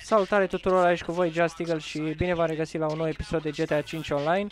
Salutare tuturor aici cu voi, Just Eagle și bine v-am regăsit la un nou episod de GTA 5 Online.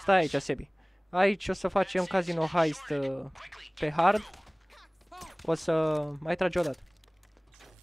Stai aici, Sebi. Aici o să facem Casino Heist uh, pe hard. O să... mai trage o dată.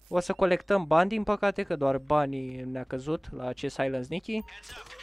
O să colectăm bani, din păcate, că doar banii ne-a căzut la acest Silence Nicky.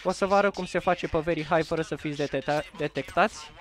O să vă arăt cum se face pe Very High fără să fiți detectați.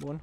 Bun.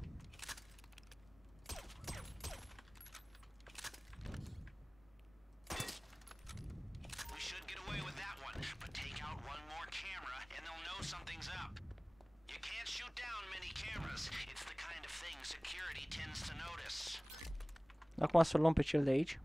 Acum să luăm pe cel de aici.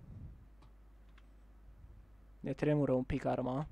Ne tremură un pic arma.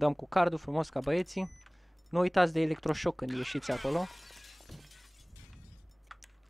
Dăm cu cardul frumos ca băieții. Nu uitați de electroșoc când ieșiți acolo.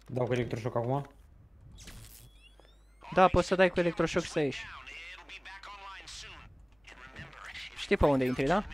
Dau cu electroșoc acum? Da, poți să dai cu electroșoc să ieși. Știi pe unde intri, da?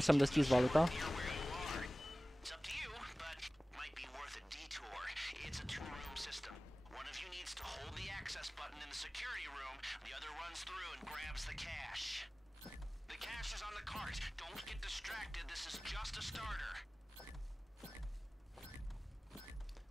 Poți să-mi deschizi valuta?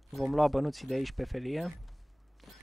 Vom lua bănuții de aici pe felie.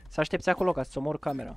Să aștepți acolo ca să omor camera.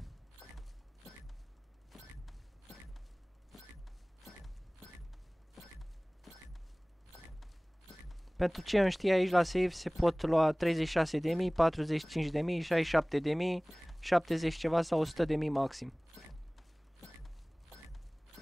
Pentru ce nu știi aici la save se pot lua 36.000, 45.000, 67.000, 70 ceva sau 100.000 maxim.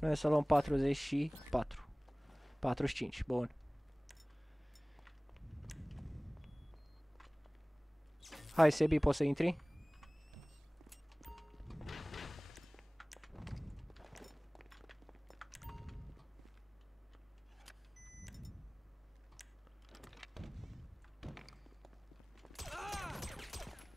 Noi o să luăm 44. 45, bun. Hai, Sebi, poți să intri?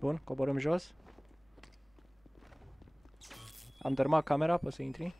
Bun, coborâm jos. Am dărmat camera, poți să intri?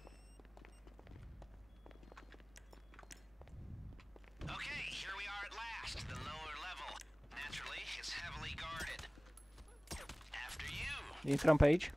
Intrăm pe aici?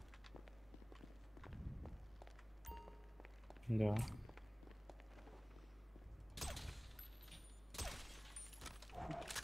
Da.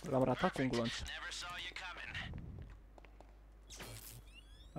L-am ratat cu un glonț.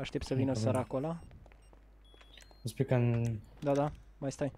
Aștept să vină săracul ăla. Îți pică în... Da, da, mai stai.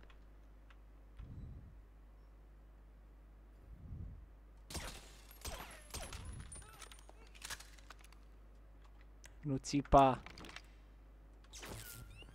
Nu țipa.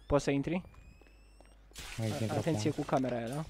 Poți să intri? Atenție cu camera aia, da? da.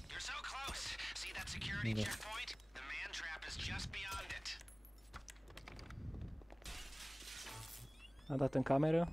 A dat în cameră.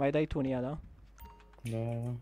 Mai dai tu în ea, da? Da, da, da.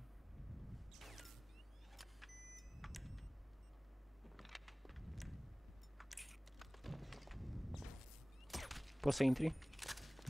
Poți să intri?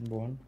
Bun.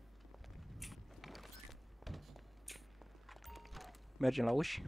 Mergem la uși.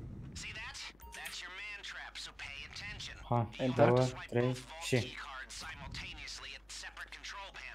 Ha, Enter. 2, 3 și...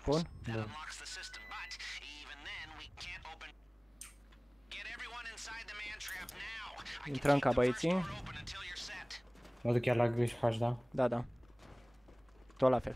Bun. Bun. Intrăm ca băieții. Mă duc chiar la Grish H, da? Da, da. Tot la fel.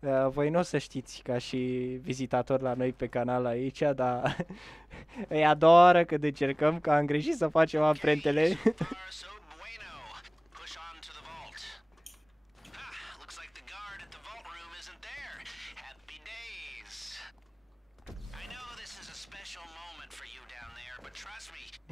Uh, voi nu o să știți ca și vizitator la noi pe canal aici, dar îi adoră când încercăm că am greșit să facem amprentele.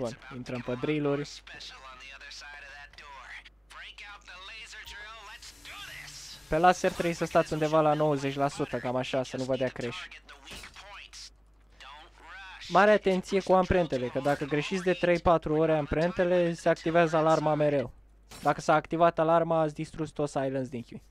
Bun, it's about to intrăm get pe a lot drill-uri. more special on the other side of that door. Break out the laser drill. Let's do this. Pe laser trebuie să stați undeva la 90%, cam așa, să nu vă dea crash. Target the weak points. Don't rush. Mare atenție cu amprentele, că dacă greșiți de 3-4 ore amprentele, se activează alarma mereu. Dacă s-a activat alarma, ați distrus tot silence din chui.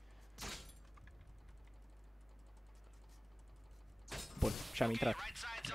Bun, și-am intrat.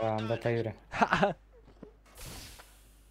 Da, am dat aiurea.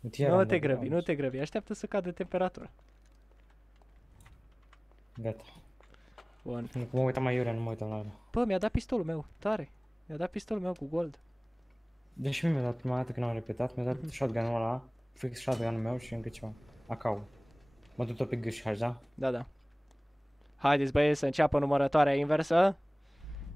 Uite, iar nu am te dat grăbi, aiurea. nu te grăbi, așteaptă să cadă temperatura. Gata. Bun. Nu mă uitam aiurea, nu mă uitam la ăla. Bă, mi-a dat pistolul meu, tare. Mi-a dat pistolul meu cu gold. Deci mie mi-a dat prima dată când am repetat, mi-a dat shotgun-ul ăla, fix shotgun-ul meu și încă ceva. Acau. Mă duc tot pe gâșhaș, da? Da, da. Haideți băieți să înceapă numărătoarea inversă.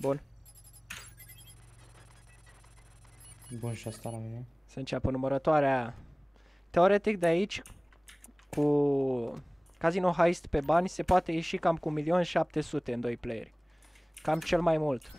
Bun. Bun și asta la mine. Să înceapă numărătoarea. Teoretic de aici, cu Casino Heist pe bani, se poate ieși cam cu 1.700.000 în doi playeri. Cam cel mai mult.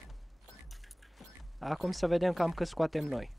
Acum să vedem cam cât scoatem noi.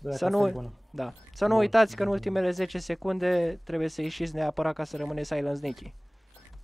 vedea Să că nu- asta e bună. Da. Să nu Bun, uitați că în bun. ultimele 10 secunde trebuie să ieșiți neapărat ca să rămâne Silence Nicky.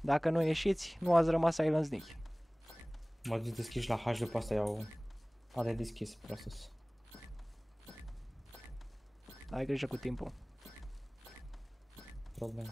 Dacă nu ieșiți, nu ați rămas Silence Nicky. Mă duc deschis la H, după asta iau... Are deschis proces. Ai grijă cu timpul. Problem.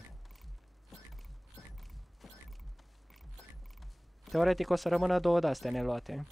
Teoretic o să rămână două de-astea neluate.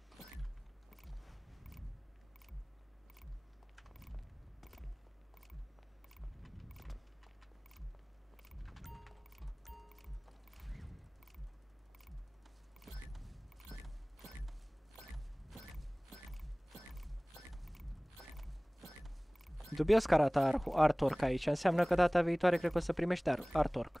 Dubios că arată ar artwork aici, înseamnă că data viitoare cred că o să primești ar artwork.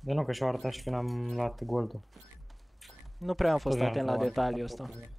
De nu, că și-au arătat și când am luat goldul. Nu prea am fost Tot atent la am luat detaliul artwork-ul. ăsta.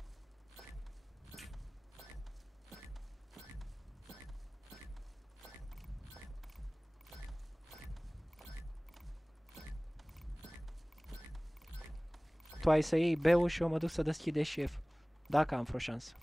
Tu ai să iei B-ul și eu mă duc să deschid și F. Dacă am vreo șansă.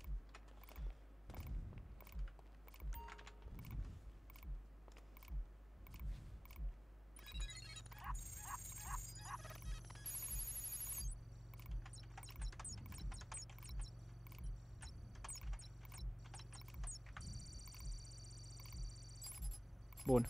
Bun.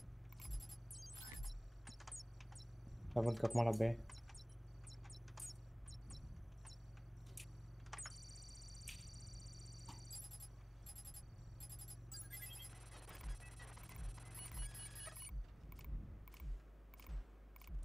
Dar văd că acum la B.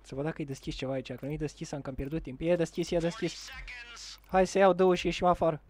Să văd dacă e deschis ceva aici. Că nu e deschis, am cam pierdut timp. E deschis, e deschis. Seconds. Hai să iau două și ieșim afară.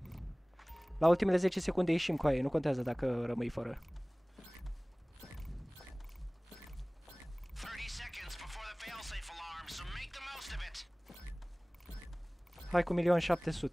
La ultimele 10 secunde ieșim cu aia, nu contează dacă rămâi fără. Hai cu 1.700.000.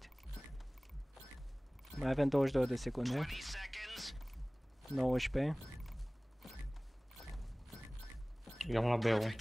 Mai avem 22 de secunde. 20 seconds. 19. Eu am la B-ul. Now get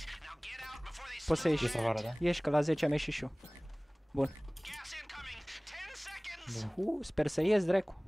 out before they Poți să E ieși. să vară, da? Ieși că la 10 am ieșit și eu. Bun. gas incoming. 10 seconds. Uh, sper să ies, dracu.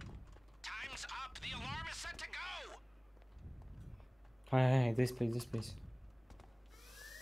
Hai, hai, hai, dă space, dă space.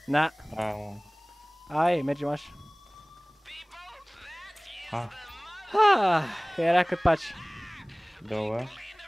Na. Hai, mergem așa. People, that is Ha, Ha, era cât paci. două.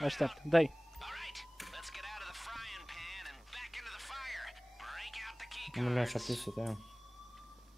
Așteaptă, dai. all right. Let's get out of the frying pan and back into the fire. Break out the key 1 milion 700, da.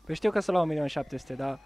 Păi știu că să la 1.700.000, dar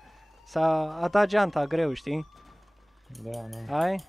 s-a a dat geanta greu, știi? Da, nu. Hai.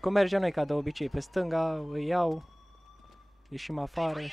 Cum mergem noi ca de obicei? Pe stânga îi iau, ieșim afară și...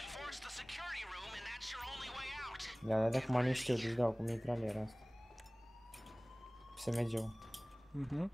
way out. Da, dar de acum nu știu, deci dau cu mitraliera asta. SMG-ul. Mhm.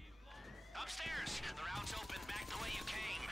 Upstairs, the route's open back the way you came.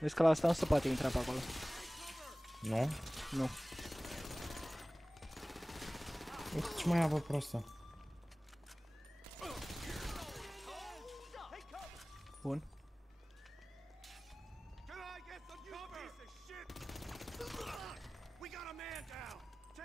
Vezi că la asta nu se poate intra pe acolo. Nu? Nu. Uite ce mai avă prostă. Bun.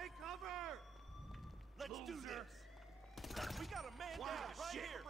Take cover! Let's do this! We got a man down right here!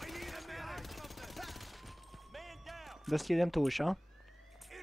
We need a man! Man down! Deschidem tu ușa.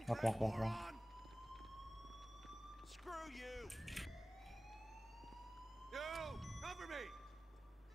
Acum, acum, acum. Screw you! You! Cover me!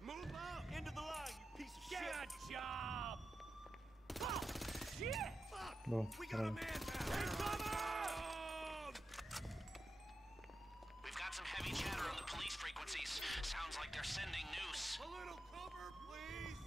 Move up! Into the line, you piece of shit! Get a job! Oh, shit! Fuck! Bun, We got a man down! They're sending noose. A little cover, please!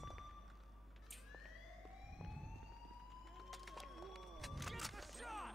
Get the shot!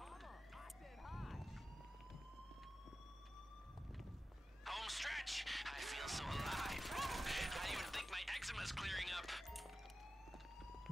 Home stretch. I feel so alive. I don't even think my eczema's clearing up.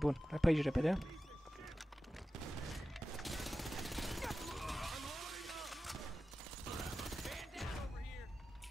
Bun, hai pe aici repede.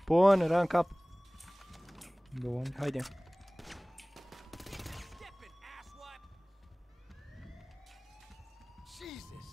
Bun, era în cap. Bun. Haide. Stepping, asswipe! Jesus!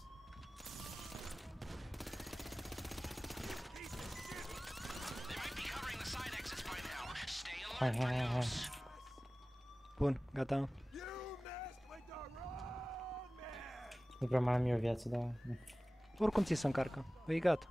They might be covering the side exits by now. Stay Hai, alert, hai, hai, hai. friendos. Bun, gata. You messed with the wrong man! Nu prea mai am eu viață, dar... Oricum ți se încarcă. E gata.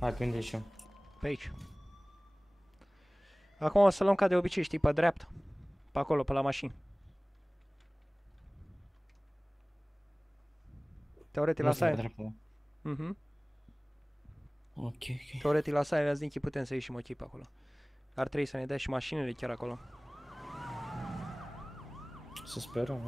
Hai, pe unde ieșim? Pe aici. Acum o să luăm ca de obicei, știi, pe dreapta. Pe acolo, pe la mașini. Teoretic la Nu sunt pe side. dreapta. Mhm. Ok, ok. Teoretic la side din Dinchi putem să ieșim ok pe acolo. Ar trebui să ne dea și mașinile chiar acolo. Să sperăm,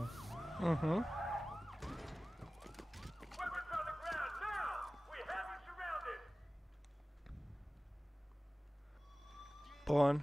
nu? Mhm. In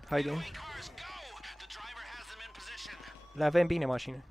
position. Le avem bine mașini.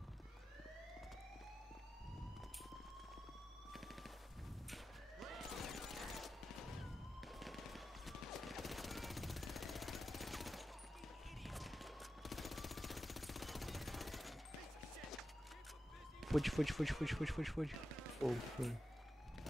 Fugi, fugi, fugi, fugi, fugi, fugi, fugi. Fug, fug.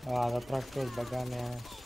A, dar tractor, baga mea.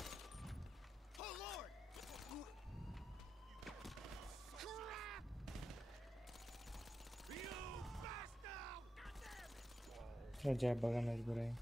Goddamn! Tragea baga mea și gura ei.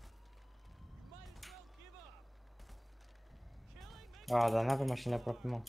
A, dar n-avem mașini aproape, mă.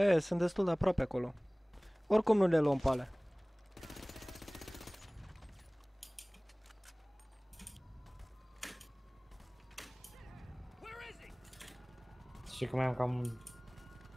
E, sunt destul de aproape acolo. Oricum nu le luăm pe alea. Știi că mai am cam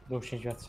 25 viață.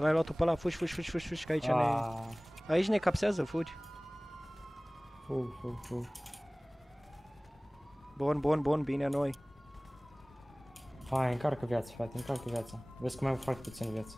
L-ai luat pe ăla, fugi, fugi, fugi, fugi, fugi, că aici ne... A, Aici ne capsează, fugi. fug, fug, fug. Bun, bun, bun, bine noi. Hai, încarcă viața, frate, încarcă viața. Vezi că mai am foarte puțin viață.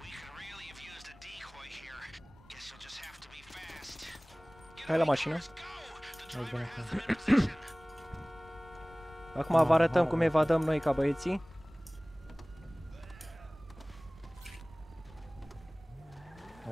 We could really have used a decoy here. Guess you'll just have to be fast. Get Hai la away, mașină. cars, go! The Hai driver bine, has hai. them in position. Acum vă arătăm cum evadăm noi ca băieții.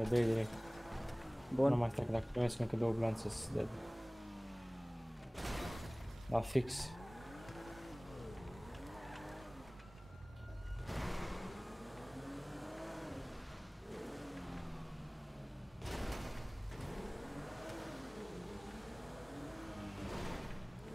Dă direct. Nu Bun. mai trec, dacă primesc încă două glanțe, să dead. La fix.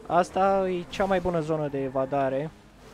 Asta e cea mai bună zonă de evadare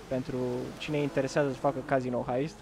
pentru cine interesează să facă casino heist.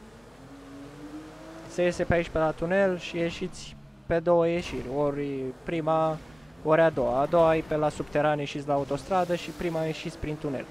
Se iese pe aici pe la tunel și ieșiți pe două ieșiri, ori prima, ori a doua. A doua e pe la subteran ieșiți la autostradă și prima ieșiți prin tunel.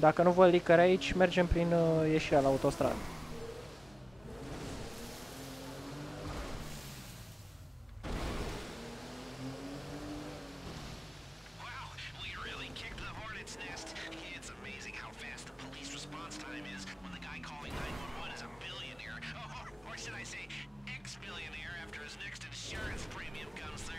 Dacă nu văd licări aici, mergem prin uh, ieșirea la autostradă.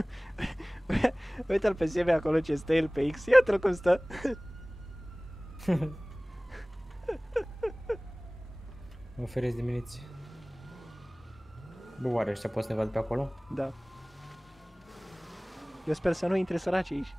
Uite-l pe Sebe acolo ce stă el pe X. Iată-l cum stă. Mă oferesc dimineți. Bă, oare ăștia pot să ne vadă pe acolo? Da. Eu sper să nu intre săraci aici.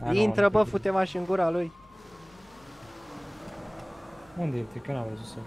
A, nu, Intră, nu bă, cred. fute mași în gura lui. Unde e? Că n-am văzut să...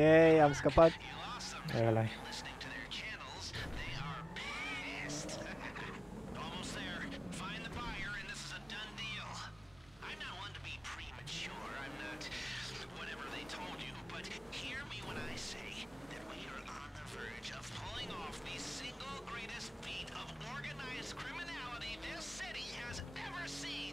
Yay, am scăpat. Ăla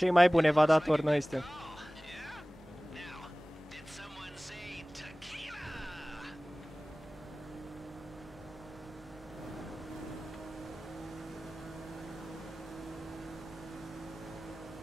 Cei mai buni evadatori noi suntem. Oh, yeah? Now, did someone say tequila?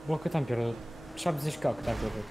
Bă, cât am pierdut? 70k cât am pierdut.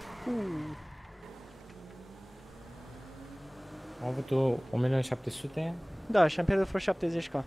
Am avut o 1700. Da, și am pierdut vreo 70k.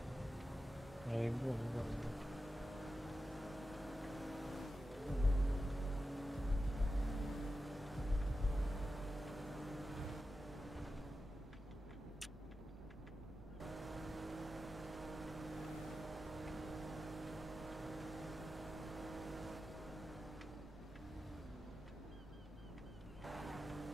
E bun, e bun.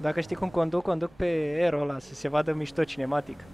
Dacă știi cum conduc, conduc pe Aero ăla, să se vadă mișto cinematic.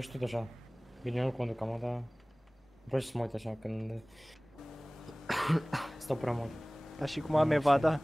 Deci tot așa. Bine, eu nu conduc acum, dar... Îmi place să mă uit așa când... Stau prea mult. Ca și cum am Nu, evada.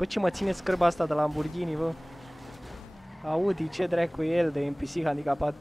Bă, ce mă ține scârba asta de Lamborghini, bă? Audi, ce dracu e el de NPC handicapat?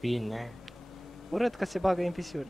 Bine. Urât că se bagă în fisuri.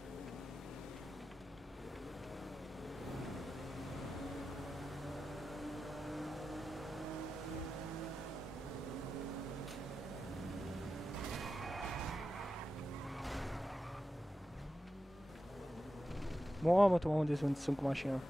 Mamă, tu mă, unde sunt, sunt cu mașina?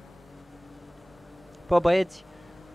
Pă, băieți,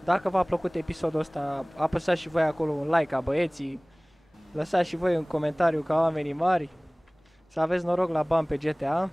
dacă v-a plăcut episodul ăsta, apăsați și voi acolo un like ca băieții. Lăsați și voi un comentariu ca oamenii mari. Să aveți noroc la bani pe GTA.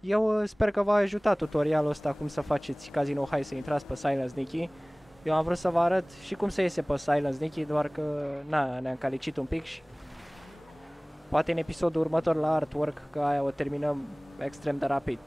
Eu uh, sper că v-a ajutat tutorialul ăsta cum să faceți Casino High să intrați pe Silence Nicky. Eu am vrut să vă arăt și cum să iese pe Silence Nicky, doar că na, ne-am calicit un pic și poate în episodul următor la artwork, că aia o terminăm extrem de rapid.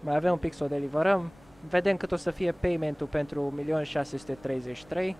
Mai avem un pic să o deliverăm. Vedem cât o să fie paymentul pentru 1.633.000.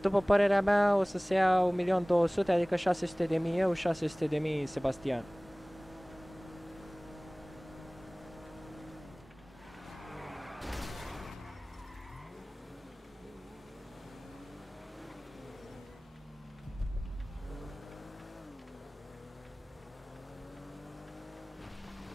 După părerea mea, o să se ia 1.200.000, adică 600.000 eu, 600.000 Sebastian.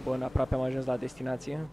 Bun, aproape am ajuns la destinație.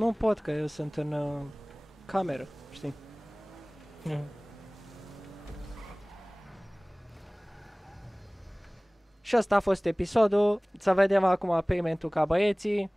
Nu pot, că eu sunt în uh, cameră, știi? Și asta a fost episodul. Să vedem acum paymentul ca băieții.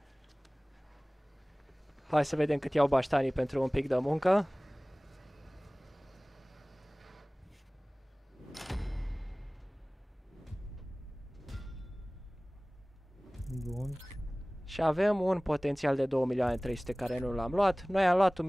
Hai să vedem cât iau baștanii pentru un pic de muncă. Bun. Și avem un potențial de 2 milioane 300 care nu l-am luat. Noi am luat 1.225.000,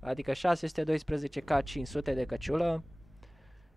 adică 612k 500 de căciulă.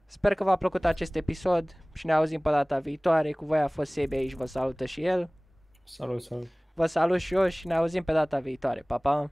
Sper că v-a plăcut acest episod și ne auzim pe data viitoare. Cu voi a fost Sebi aici, vă salută și el. Salut, salut. Vă salut și eu și ne auzim pe data viitoare. Pa, pa!